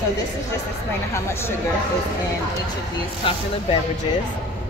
So this is just explaining how much sugar is in each of these popular beverages.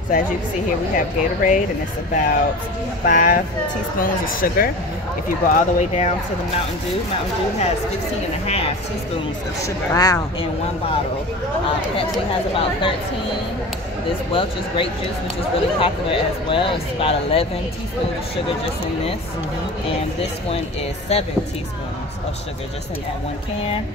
So as you can see here, we have Gatorade, and it's about five teaspoons of sugar. If you go all the way down to the Mountain Dew, Mountain Dew has 15 and a half teaspoons of sugar wow. in one bottle. Uh, Pepsi has about 13. This Welch's grape juice, which is really popular as well, is about 11 teaspoons of sugar just in this. Mm -hmm. And this one is seven teaspoons of sugar just in that one can.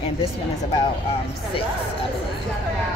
And this one is about um, six,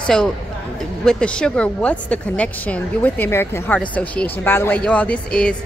So with the sugar, what's the connection? You're with the American Heart Association. By the way, y'all, this is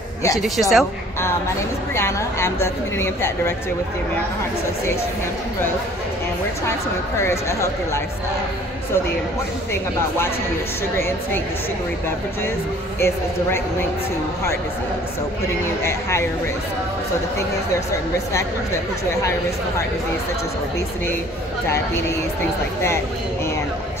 Yes, Introduce yourself. Um, my name is Brianna. I'm the Community Impact Director with the American Heart Association Hampton Roads, and we're trying to encourage a healthy lifestyle. So the important thing about watching your sugar intake, the sugary beverages, is a direct link to heart disease, so putting you at higher risk. So the thing is there are certain risk factors that put you at higher risk for heart disease, such as obesity, diabetes, things like that. And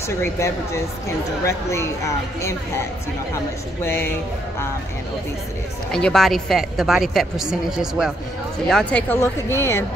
sugary beverages can directly um, impact, you know, how much you weigh um, and obesity. So. And your body fat, the body fat percentage as well. So y'all take a look again.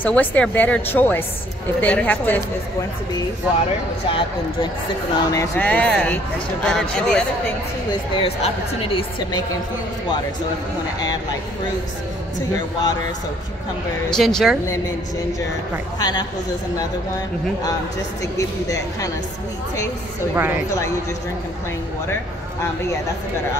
So what's their better choice if the they have to? is going to be water, which I've been drinking, sipping on as you can see. That's your better um, choice. And the other thing too is there's opportunities to make infused water. So if you want to add like fruits to mm -hmm. your water, so cucumbers, ginger, lemon, ginger, right. pineapples is another one, mm -hmm. um, just to give you that kind of sweet taste, so you right. don't feel like you're just drinking plain water. Um, but yeah, that's a better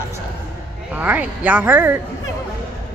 option. All right, y'all heard.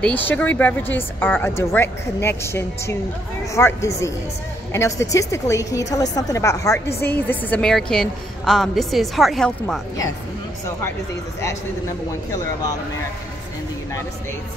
These sugary beverages are a direct connection to heart disease. And now statistically, can you tell us something about heart disease? This is American, um, this is Heart Health Month. Yes, mm -hmm. so heart disease is actually the number one killer of all Americans in the United States.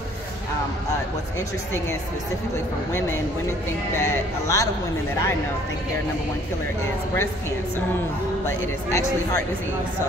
Um, uh, what's interesting is specifically for women, women think that, a lot of women that I know think their number one killer is breast cancer, mm. but it is actually heart disease. So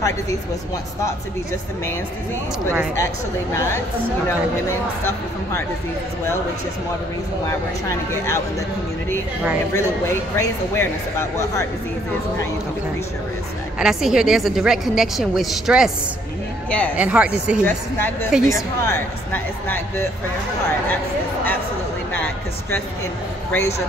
heart disease was once thought to be just a man's disease, but right. it's actually not. You know, women suffer from heart disease as well, which is more the reason why we're trying to get out in the community right. and really raise awareness about what heart disease is and how you can okay. decrease your risk. And I see here there's a direct connection with stress. Mm-hmm. Yes. And heart disease. Stress is not good can for you... your heart. It's not. It's not good for your heart. Absolutely, absolutely not. Because stress can raise your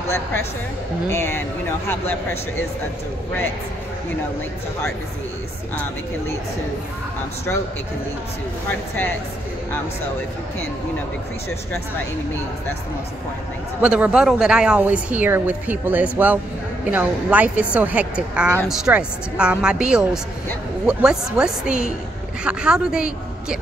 blood pressure, mm-hmm. and you know high blood pressure is a direct you know, linked to heart disease. Um, it can lead to um, stroke. It can lead to heart attacks. Um, so if you can, you know, decrease your stress by any means, that's the most important thing. Well, the rebuttal that I always hear with people is, well, you know, life is so hectic. I'm yeah. stressed. Um, my bills. Yeah. What's what's the? How, how do they get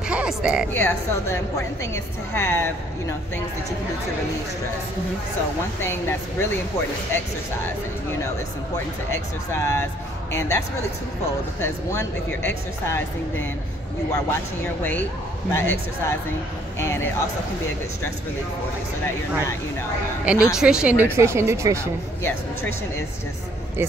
past that? Yeah, so the important thing is to have, you know, things that you can do to relieve stress. Mm -hmm. So one thing that's really important is exercising. You know, it's important to exercise and that's really twofold because one, if you're exercising, then you are watching your weight by mm -hmm. exercising and it also can be a good stress relief for you so that you're right. not, you know. And nutrition, nutrition, nutrition. Yes, nutrition is just is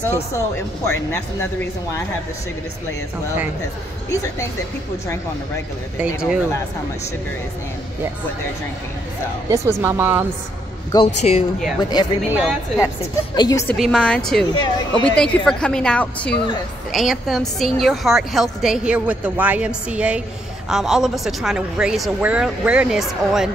so, key. so important. That's another reason why I have the sugar display as okay. well because these are things that people drink on the regular that they, they do. don't realize how much sugar is in yes. what they're drinking. So This was my mom's go-to yeah. with every meal, Pepsi. It used to be mine too. Yeah, but we thank yeah. you for coming out to Anthem Senior Heart Health Day here with the YMCA. Um, all of us are trying to raise aware awareness on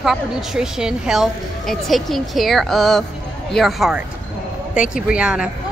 proper nutrition, health, and taking care of your heart. Thank you, Brianna.